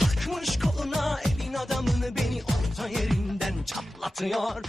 Takmış koluna evin adamını beni orta yerinden çatlatıyor.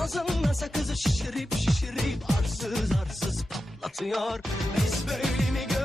Ağzımda sakızı şişirip şişirip arsız arsız patlatıyor artıyor Biz böyle mi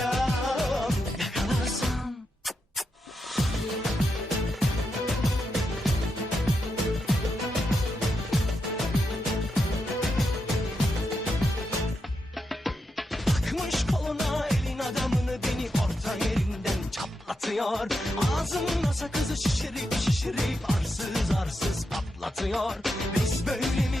Takmış koluna elin adamını beni orta yerinden çatlatıyor. Ağzımda sakızı şişirip şişirip arsız arsız patlatıyor. Biz böyle mi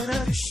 What a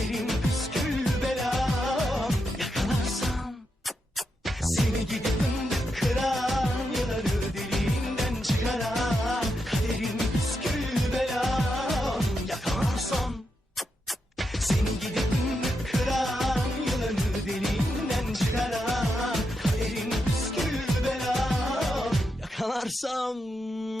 sanarsam